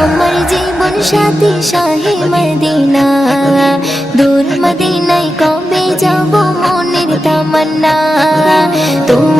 আমার জীবন সাথী শাহে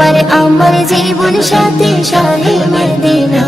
তোমার আমার জীবন সাথী শাহে মদিনা।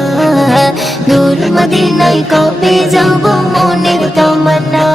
দূর মদিনায় কবে যাব মনের তামান্না?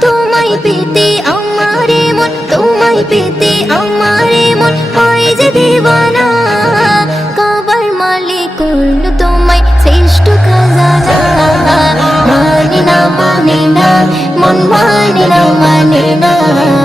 তোমায় পেতে আমারে মন, তোমায় পেতে আমারে মন হয় যে দেবানা। কাবার মালিক করল তোমায় শ্রেষ্ঠ খাজানা। মানে না মানে না, মন মানে না মানে না।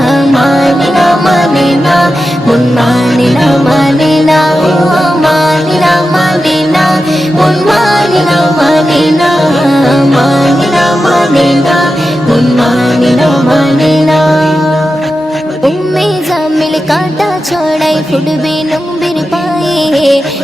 কাটা ছড়াই ফুটবে নবীর পায়ে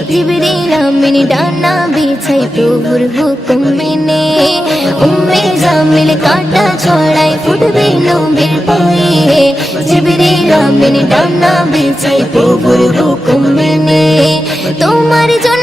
জিবরিল আমিন ডানা বিছাই প্রভুর হুকুম মেনে উম্মে জামিল কাটা ছড়াই ফুটবে নবীর পায়ে জিবরিল আমিন ডানা বিছাই প্রভুর হুকুম মেনে তোমার জন্য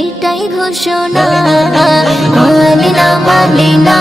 এটাই ঘোষণা। মানে না মানে না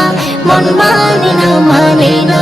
মন মানে না মানে না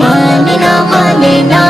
মানে না মানে না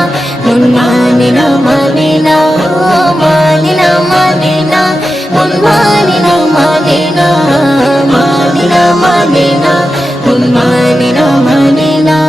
মন মানে না মানে না মানে না মানে না মন মানে না মানে না মানে না মানে না মন মানে না মানে না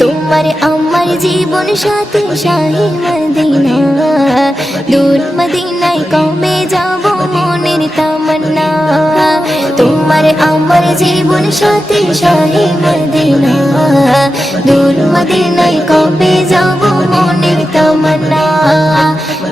তোমার আমার জীবন সাথে শাহী মদিনা। দূর মদিনায় কবে যাব তামান্না। তোমার আমার জীবন সাথে শাহী মদিনা। দূর মদিনায় কবে যাব মনের তামান্না?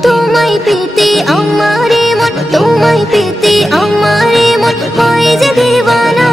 তোমায় পেতে আমারে মন, তোমায় পেতে আমারে মন হয় যে দেবানা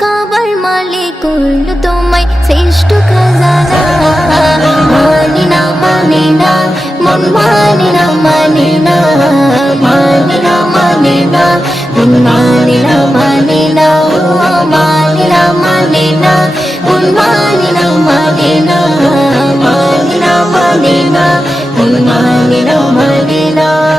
কাবার মালিক করল তোমায় শ্রেষ্ঠ খাজানা। মানে না মানে না, মন মানে না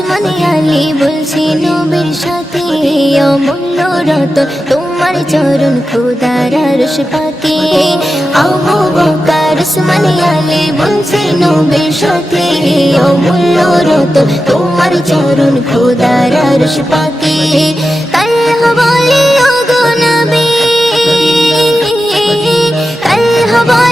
উসমান আলী বলছি, নবীর সাথে অমূল্য রতন তোমার চরণ খোদার আরশ পাকে আবু বকার আলী বলছি, নবীর সাথে অমূল্য রতন তোমার চরণ খোদার আরশ পাকে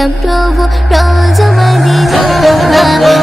দিনের সালাম প্রভু রোজ মদিনা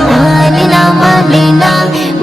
মানে না মানে না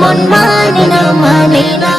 মন মানে না মানে না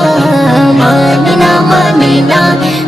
মানে না মানে না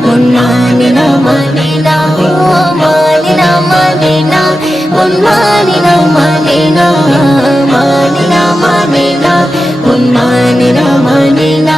মন মানে না মানে না ও মানে না মানে না মন মানে না মানে না মানে না মানে না মন মানে না মানে না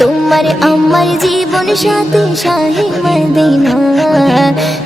তোমার আমার জীবন সাথে শাহী মদিনা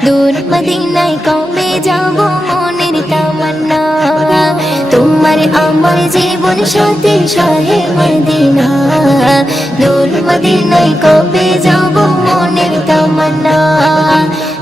দূর মদিনায় যাব মনের তামান্না। তোমার আমার জীবন সাথে মদিনা। দূর মদিনায় কবে যাব মনের তামান্না?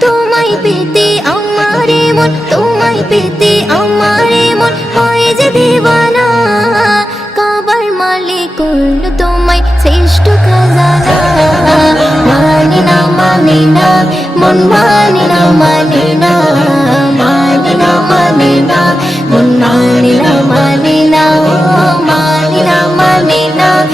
তোমায় পেতে আমারে মন, তোমায় পেতে আমারে মন যে দেবানা কাবার মালিক করল তোমায় শ্রেষ্ঠ খাজানা। মানে না মানে না, মন মানে না মানে